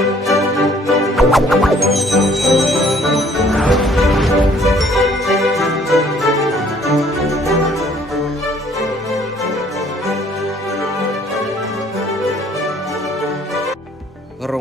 โร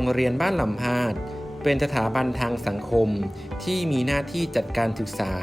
งเรียนบ้านลำพาด เป็นสถาบันทางสังคมที่มีหน้าที่จัดการศึกษา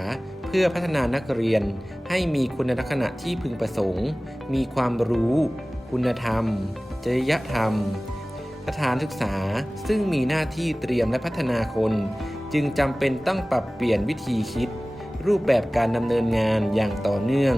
เพื่อพัฒนานักเรียนให้มีคุณลักษณะที่พึงประสงค์ มีความรู้ คุณธรรม จริยธรรม สถานศึกษาซึ่งมีหน้าที่เตรียมและพัฒนาคน จึงจำเป็นต้องปรับเปลี่ยนวิธีคิด รูปแบบการดำเนินงานอย่างต่อเนื่อง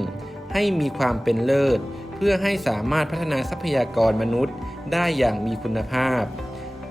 ให้มีความเป็นเลิศ เพื่อให้สามารถพัฒนาทรัพยากรมนุษย์ ได้อย่างมีคุณภาพ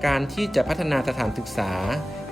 การที่จะพัฒนาสถานศึกษา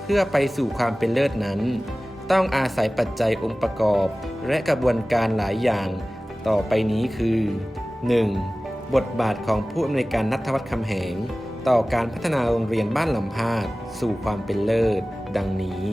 เพื่อไปสู่ความเป็นเลิศนั้น ต้องอาศัยปัจจัยองค์ประกอบ และกระบวนการหลายอย่าง ต่อไปนี้คือ 1. บทบาทของผู้อำนวยการนัทวัฒน์คำแหง ต่อการพัฒนาโรงเรียนบ้านลำพาดสู่ความเป็นเลิศ ดังนี้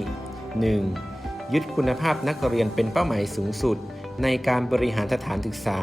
1. ยึดคุณภาพนักเรียนเป็นเป้าหมายสูงสุด ในการบริหารสถานศึกษา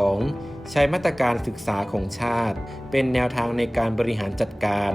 2. ใช้มาตรการศึกษาของชาติ เป็นแนวทางในการบริหารจัดการ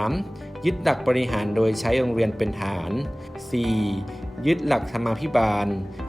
3. ยึดหลักบริหารโดยใช้โรงเรียนเป็นฐาน 4. ยึดหลักธรรมาภิบาล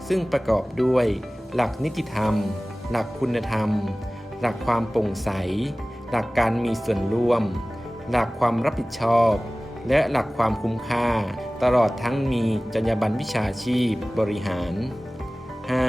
ซึ่งประกอบด้วย หลักนิติธรรม หลักคุณธรรม หลักความโปร่งใส หลักการมีส่วนร่วม หลักความรับผิดชอบ และหลักความคุ้มค่า ตลอดทั้งมีจรรยาบรรณวิชาชีพบริหาร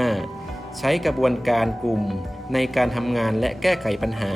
5. ใช้กระบวนการกลุ่มในการทำงานและแก้ไขปัญหา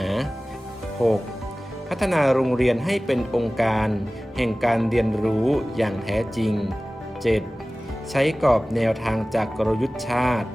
6. พัฒนาโรงเรียนให้เป็นองค์การ แห่งการเรียนรู้อย่างแท้จริง 7. ใช้กรอบแนวทางจากกลยุทธ์ชาติ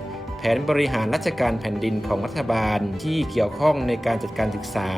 นบริหารราชการแผ่นดินของรัฐบาลที่เกี่ยวข้องในการจัดการศึกษา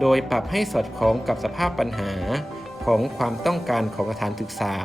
โดยปรับให้สอดคล้องกับสภาพปัญหาของความต้องการของสถานศึกษา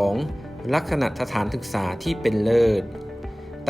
2. ลักษณะสถานศึกษาที่เป็นเลิศ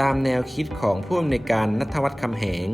ตามแนวคิดของผู้อำนวยการนัทวัฒน์คำแหง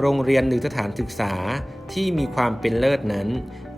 โรงเรียนหรือสถานศึกษาที่มีความเป็นเลิศนั้น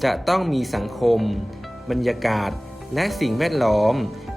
จะต้องมีสังคม บรรยากาศ และสิ่งแวดล้อม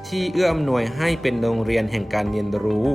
ที่เอื้ออำนวยให้เป็นโรงเรียนแห่งการเรียนรู้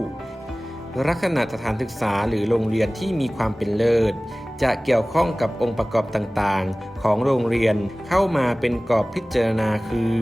ลักษณะสถานศึกษาหรือโรงเรียนที่มีความเป็นเลิศ จะเกี่ยวข้องกับองค์ประกอบต่างๆ ของโรงเรียนเข้ามาเป็นกรอบพิจารณาคือ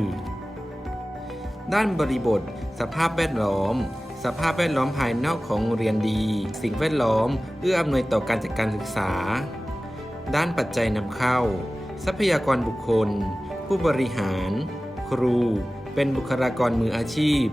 ด้านบริบท สภาพแวดล้อม สภาพแวดล้อมภายนอกของโรงเรียนดี สิ่งแวดล้อมเอื้ออำนวยต่อการจัดการศึกษา ด้านปัจจัยนำเข้า ทรัพยากรบุคคล ผู้บริหาร ครู เป็นบุคลากรมืออาชีพ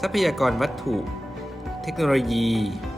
ทรัพยากรวัตถุ เทคโนโลยี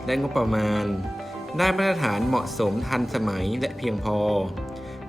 และงบประมาณ ได้มาตรฐานเหมาะสมทันสมัยและเพียงพอ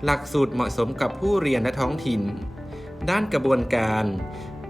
หลักสูตรเหมาะสมกับผู้เรียนและท้องถิ่น ด้านกระบวนการ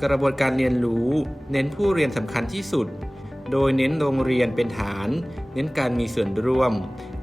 กระบวนการเรียนรู้ เน้นผู้เรียนสำคัญที่สุด โดยเน้นโรงเรียนเป็นฐาน เน้นการมีส่วนร่วม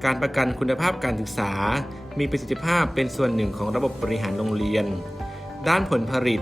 การประกันคุณภาพการศึกษา มีประสิทธิภาพเป็นส่วนหนึ่งของระบบบริหารโรงเรียน ด้านผลผลิต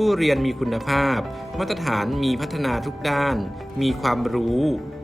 ผู้เรียนมีคุณภาพ มาตรฐานมีพัฒนาทุกด้าน มีความรู้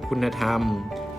คุณธรรม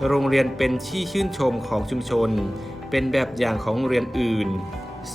โรงเรียนเป็นที่ชื่นชมของชุมชน เป็นแบบอย่างของโรงเรียนอื่น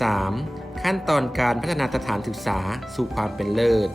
3. ขั้นตอนการพัฒนาสถานศึกษาสู่ความเป็นเลิศ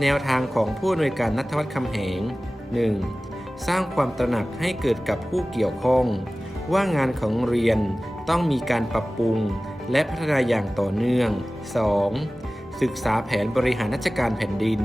แนวทางของผู้อำนวยการนัทวัฒน์คำแหง 1. สร้างความตระหนักให้เกิดกับผู้เกี่ยวข้อง ว่างานของเรียนต้องมีการปรับปรุง และพัฒนาอย่างต่อเนื่อง 2. ศึกษาแผนบริหารราชการแผ่นดิน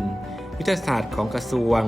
ยุทธศาสตร์ของกระทรวง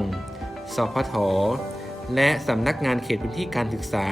สพท และสำนักงานเขตพื้นที่การศึกษา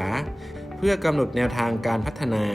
เพื่อกำหนดแนวทางการพัฒนา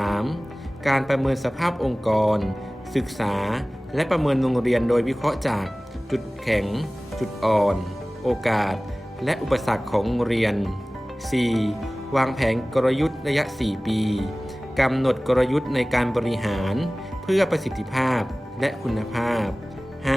3. การประเมินสภาพองค์กร ศึกษา และประเมินโรงเรียนโดยวิเคราะห์จากจุดแข็ง จุดอ่อน โอกาส และอุปสรรคของโรงเรียน 4. วางแผนกลยุทธ์ระยะ 4 ปี กำหนดกลยุทธ์ในการบริหาร เพื่อประสิทธิภาพและคุณภาพ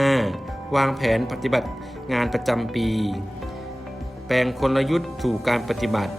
5. วางแผนปฏิบัติงานประจำปี แปลงกลยุทธ์สู่การปฏิบัติ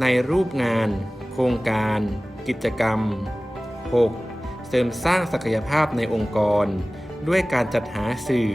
ในรูปงาน โครงการ กิจกรรม 6. เสริมสร้างศักยภาพในองค์กร ด้วยการจัดหาสื่อ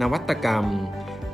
นวัตกรรม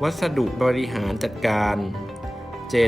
วัสดุบริหารจัดการ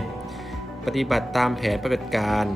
7. ปฏิบัติตามแผนปฏิบัติการ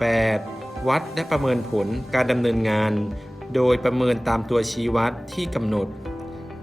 8. วัดและประเมินผลการดำเนินงาน โดยประเมินตามตัวชี้วัดที่กำหนด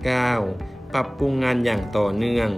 9. ปรับปรุงงานอย่างต่อเนื่อง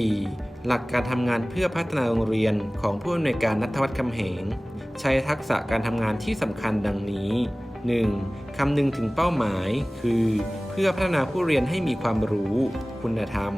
4. หลักการทำงานเพื่อพัฒนาโรงเรียนของผู้อำนวยการนัทวัฒน์คำแหง ใช้ทักษะการทำงานที่สำคัญดังนี้ 1. คำนึงถึงเป้าหมาย คือ เพื่อพัฒนาผู้เรียนให้มีความรู้ คุณธรรม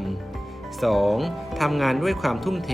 2. ทำงานด้วยความทุ่มเท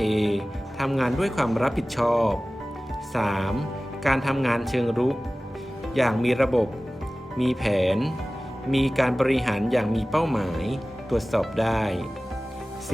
ทำงานด้วยความรับผิดชอบ 3. การทำงานเชิงรุก อย่างมีระบบ มีแผน มีการบริหารอย่างมีเป้าหมาย ตรวจสอบได้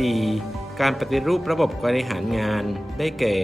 4. การปฏิรูประบบบริหารงาน ได้แก่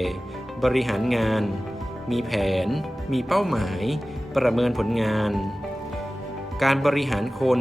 บริหารงาน มีแผน มีเป้าหมาย ประเมินผลงาน การบริหารคน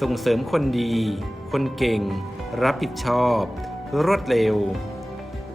ส่งเสริมคนดี คนเก่ง รับผิดชอบ รวดเร็ว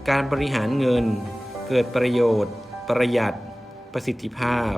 การบริหารเงิน เกิดประโยชน์ ประหยัด ประสิทธิภาพ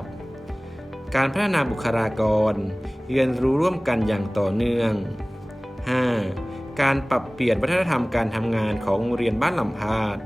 การพัฒนาบุคลากร เรียนรู้ร่วมกันอย่างต่อเนื่อง 5. การปรับเปลี่ยนวัฒนธรรมการทำงานของโรงเรียนบ้านลำพาด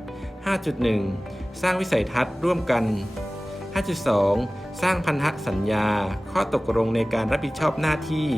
5.1 สร้างวิสัยทัศน์ร่วมกัน 5.2 สร้างพันธสัญญา ข้อตกลงในการรับผิดชอบหน้าที่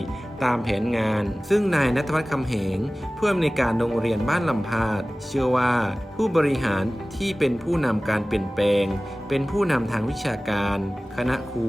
ตามแผนงาน ซึ่งนายนัทวัฒน์คำเหงผู้อำนวยการโรงเรียนบ้านลำพาด เชื่อว่าผู้บริหารที่เป็นผู้นำการเปลี่ยนแปลง เป็นผู้นำทางวิชาการ คณะครู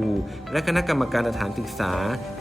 และคณะกรรมการสถานศึกษา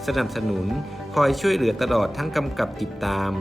สนับสนุน คอยช่วยเหลือตลอดทั้งกำกับติดตาม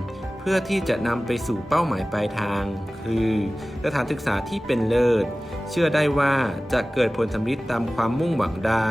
เพื่อที่จะนำไปสู่เป้าหมายปลายทาง คือสถานศึกษาที่เป็นเลิศ เชื่อได้ว่าจะเกิดผลสำลิดตามความมุ่งหวังได้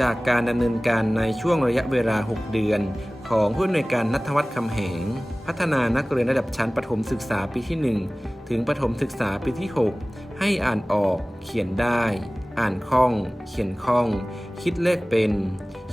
จากการดำเนินการในช่วงระยะเวลา 6 เดือนของผู้อำนวยการนัทวัฒน์คำแหง พัฒนานักเรียนระดับชั้นประถมศึกษาปีที่ 1 ถึงประถมศึกษาปีที่ 6 ให้อ่านออก เขียนได้ อ่านคล่อง เขียนคล่อง คิดเลขเป็น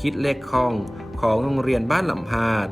คิดเลขคล่อง ของโรงเรียนบ้านลำพาด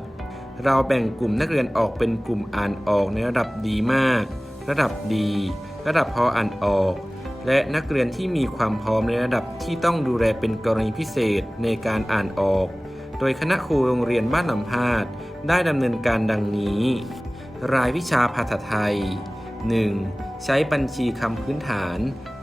เราแบ่งกลุ่มนักเรียนออกเป็นกลุ่มอ่านออกในระดับดีมาก ระดับดี ระดับพออ่านออก และนักเรียนที่มีความพร้อมในระดับที่ต้องดูแลเป็นกรณีพิเศษในการอ่านออก โดยคณะครูโรงเรียนบ้านลำพาดได้ดำเนินการดังนี้ รายวิชาภาษาไทย 1. ใช้บัญชีคำพื้นฐาน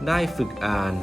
ได้ฝึกอ่าน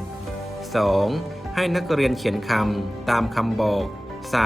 2. ให้นักเรียนเขียนคำตามคำบอก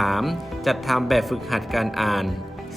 3. จัดทำแบบฝึกหัดการอ่าน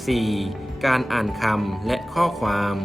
4. การอ่านคำและข้อความ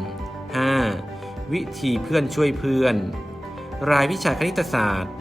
5. วิธีเพื่อนช่วยเพื่อน รายวิชาคณิตศาสตร์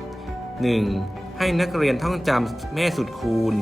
1. ให้นักเรียนท่องจำแม่สุดคูณ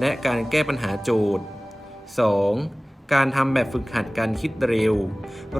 และการแก้ปัญหาโจทย์ 2. การทำแบบฝึกหัดการคิดเร็ว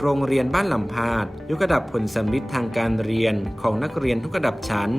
โรงเรียนบ้านลำพาด ยกระดับผลสำลิดทางการเรียนของนักเรียนทุกระดับชั้น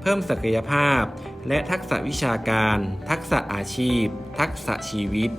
เพิ่มศักยภาพ และทักษะวิชาการ ทักษะอาชีพ ทักษะชีวิต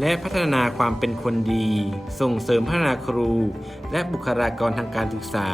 และพัฒนาความเป็นคนดี ส่งเสริมพัฒนาครู และบุคลากรทางการศึกษา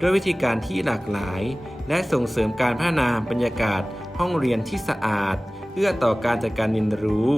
ด้วยวิธีการที่หลากหลาย และส่งเสริมการพัฒนาบรรยากาศห้องเรียนที่สะอาดเอื้อต่อการจัดการเรียนรู้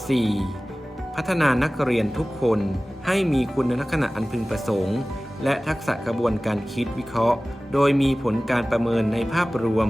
4. พัฒนานักเรียนทุกคนให้มีคุณลักษณะอันพึงประสงค์ และทักษะกระบวนการคิดวิเคราะห์ โดยมีผลการประเมินในภาพรวม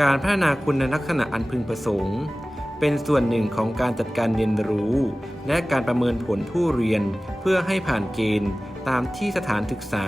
การพัฒนาคุณลักษณะอันพึงประสงค์ เป็นส่วนหนึ่งของการจัดการเรียนรู้ และการประเมินผลผู้เรียน เพื่อให้ผ่านเกณฑ์ ตามที่สถานศึกษา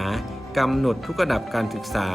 กำหนดทุกระดับการศึกษา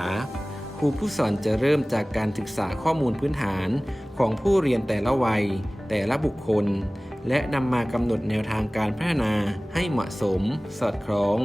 ครูผู้สอนจะเริ่มจากการศึกษาข้อมูลพื้นฐานของผู้เรียนแต่ละวัย แต่ละบุคคล และนำมากำหนดแนวทางการพัฒนาให้เหมาะสม สอดคล้อง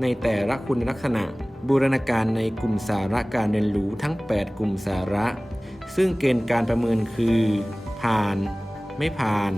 ในแต่ละคุณลักษณะ บูรณาการในกลุ่มสาระการเรียนรู้ทั้ง 8 กลุ่มสาระ ซึ่งเกณฑ์การประเมินคือ ผ่าน ไม่ผ่าน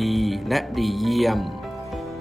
ดีและดีเยี่ยม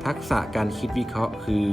ทักษะการคิดวิเคราะห์คือ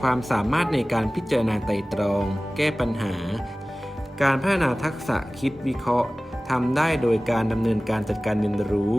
ความสามารถในการพิจารณาไตรตรอง แก้ปัญหา การพัฒนาทักษะคิดวิเคราะห์ทำได้โดยการดำเนินการจัดการเรียนรู้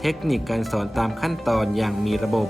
เทคนิคการสอนตามขั้นตอนอย่างมีระบบ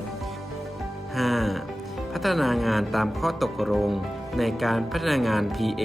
5. พัฒนางานตามข้อตกลงในการพัฒนางาน PA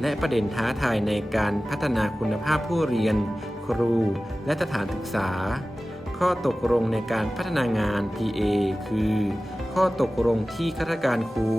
และประเด็นท้าทายในการพัฒนาคุณภาพผู้เรียน ครู และสถานศึกษา ข้อตกลงในการพัฒนางาน PA คือ ข้อตกลงที่ข้าราชการครู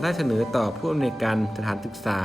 ได้เสนอต่อผู้อำนวยการสถานศึกษา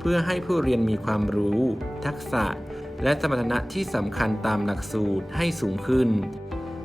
เพื่อให้ผู้เรียนมีความรู้ ทักษะ และสมรรถนะที่สำคัญตามหลักสูตรให้สูงขึ้น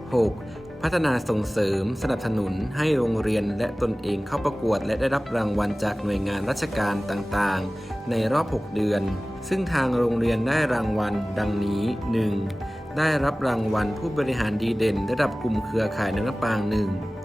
6. พัฒนาส่งเสริมสนับสนุนให้โรงเรียนและตนเองเข้าประกวด และได้รับรางวัลจากหน่วยงานราชการต่างๆ ในรอบ 6 เดือน ซึ่งทางโรงเรียนได้รางวัล ดังนี้ 1. ได้รับรางวัลผู้บริหารดีเด่น ระดับกลุ่มเครือข่ายนลำปาง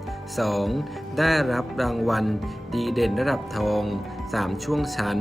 1 2. ได้รับรางวัลดีเด่นระดับทอง 3 ช่วงชั้น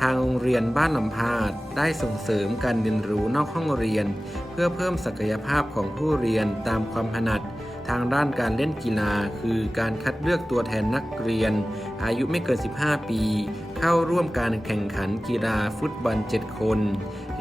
ทางโรงเรียนบ้านลำพาดได้ส่งเสริมการเรียนรู้นอกห้องเรียน เพื่อเพิ่มศักยภาพของผู้เรียนตามความถนัด ทางด้านการเล่นกีฬา คือการคัดเลือกตัวแทนนักเรียน อายุไม่เกิน 15 ปี เข้าร่วมการแข่งขันกีฬาฟุตบอล 7 คน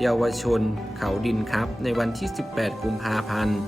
เยาวชน เขาดินครับ ในวันที่ 18 กุมภาพันธ์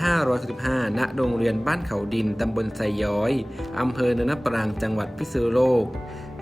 2565 ณ โรงเรียนบ้านเขาดิน ตำบลไซย้อย อำเภอเนินนปราง จังหวัดพิษณุโลก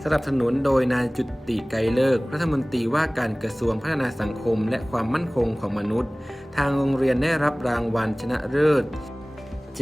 สนับสนุนโดยนายจุติไกรเลิก รัฐมนตรีว่าการกระทรวงพัฒนาสังคมและความมั่นคงของมนุษย์ ทางโรงเรียนได้รับรางวัลชนะเลิศ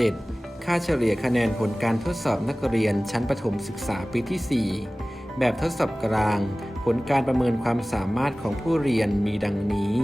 7. ค่าเฉลี่ยคะแนนผลการทดสอบนักเรียนชั้นประถมศึกษาปีที่ 4 แบบทดสอบกลาง ผลการประเมินความสามารถของผู้เรียนมีดังนี้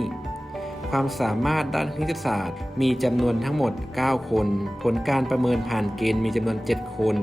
ความสามารถด้านคณิตศาสตร์ มีจำนวนทั้งหมด 9 คน ผลการประเมินผ่านเกณฑ์มีจำนวน 7 คน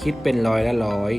คิดเป็นร้อยละร้อย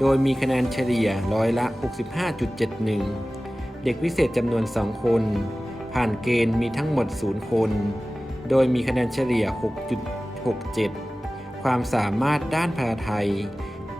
โดยมีคะแนนเฉลี่ยร้อยละ 65.71 เด็กพิเศษจำนวน 2 คน ผ่านเกณฑ์มีทั้งหมด 0 คนโดยมีคะแนนเฉลี่ย 6.67 ความสามารถด้านภาษาไทย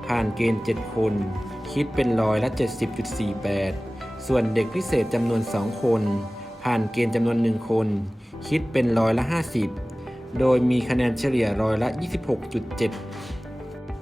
ผ่านเกณฑ์ 7 คน คิดเป็นร้อยละ 70.48 ส่วนเด็กพิเศษจำนวน 2 คน ผ่านเกณฑ์จำนวน 1 คน คิดเป็นร้อยละ 50 โดยมีคะแนนเฉลี่ยร้อยละ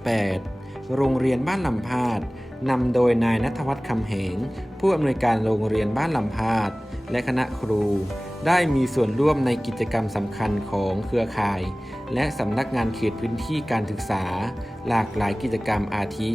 26.78 โรงเรียนบ้านลำพาดนำโดยนายนัทวัฒน์คำแหง ผู้อำนวยการโรงเรียนบ้านลำพาด และคณะครู ได้มีส่วนร่วมในกิจกรรมสำคัญของเครือข่าย และสำนักงานเขตพื้นที่การศึกษา หลากหลายกิจกรรมอาทิ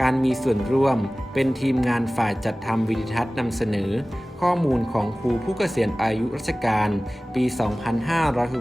การมีส่วนร่วมเป็นทีมงานฝ่ายจัดทำวิดีทัศน์นำเสนอ ข้อมูลของครูผู้เกษียณอายุราชการ ปี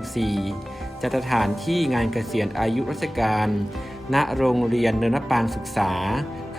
2564จัดสถานที่งานเกษียณอายุราชการ ณโรงเรียนเนินปางศึกษา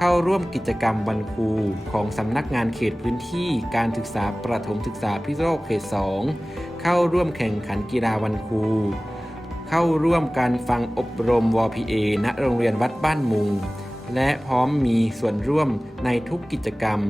เข้าร่วมกิจกรรมวันครูของสำนักงานเขตพื้นที่การศึกษาประถมศึกษาพิษณุโลกเขต 2 เข้าร่วมแข่งขันกีฬาวันครู เข้าร่วมการฟังอบรมว PA ณโรงเรียนวัดบ้านมุง และพร้อมมีส่วนร่วมในทุกกิจกรรม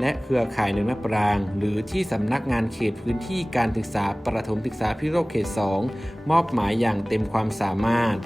และเครือข่ายเนินมะปราง หรือที่สำนักงานเขตพื้นที่การศึกษาประถมศึกษาพิษณุโลกเขต 2 มอบหมายอย่างเต็มความสามารถ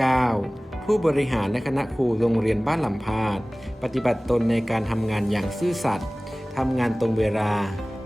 9. ผู้บริหารและคณะครูโรงเรียนบ้านลำพาด ปฏิบัติตนในการทำงานอย่างซื่อสัตย์ทำงานตรงเวลา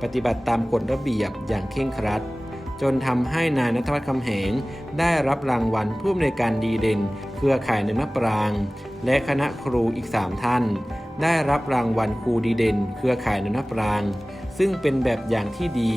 ปฏิบัติตามกฎระเบียบอย่างเคร่งครัด จนทำให้นายนัทวัฒน์คำแหง ได้รับรางวัลผู้อำนวยการดีเด่น เครือข่ายในมะปราง และคณะครูอีก 3 ท่าน ได้รับรางวัลครูดีเด่น เครือข่ายในมะปราง ซึ่งเป็นแบบอย่างที่ดี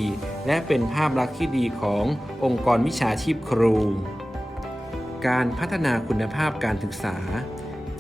และเป็นภาพลักษณ์ที่ดีขององค์กรวิชาชีพครู การพัฒนาคุณภาพการศึกษา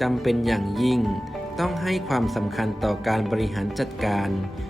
จำเป็นอย่างยิ่ง ต้องให้ความสำคัญต่อการบริหารจัดการ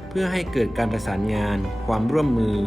เพื่อให้เกิดการประสานงาน ความร่วมมือ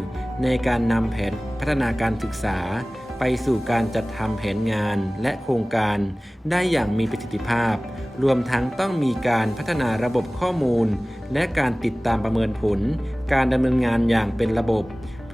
ในการนำแผนพัฒนาการศึกษา ไปสู่การจัดทำแผนงานและโครงการ ได้อย่างมีประสิทธิภาพ รวมทั้งต้องมีการพัฒนาระบบข้อมูล และการติดตามประเมินผล การดำเนินงานอย่างเป็นระบบ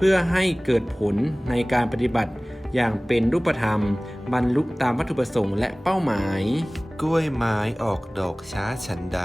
พื่อให้เกิดผลในการปฏิบัติอย่างเป็นรูปธรรม บรรลุตามวัตถุประสงค์และเป้าหมาย กล้วยไม้ออกดอกช้าฉันใด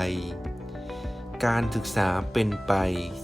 การศึกษาเป็นไป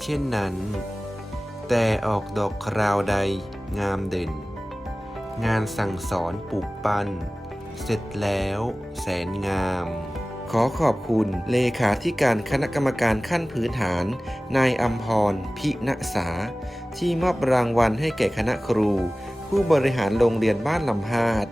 เช่นนั้น แต่ออกดอกคราวใดงามเด่น งานสั่งสอนปลูกปั้น เสร็จแล้วแสนงาม ขอขอบคุณเลขาธิการคณะกรรมการขั้นพื้นฐาน นายอัมพร พิณษา ที่มอบรางวัลให้แก่คณะครู ผู้บริหารโรงเรียนบ้านลำพาด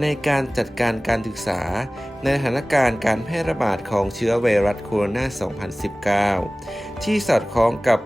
ในการจัดการการศึกษา ในสถานการณ์การแพร่ระบาดของเชื้อไวรัสโคโรนา 2019 ที่สอดคล้องกับ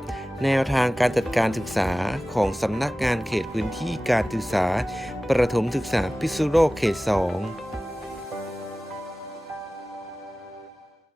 แนวทางการจัดการศึกษาของสำนักงานเขตพื้นที่การศึกษา ประถมศึกษาพิษณุโลกเขต 2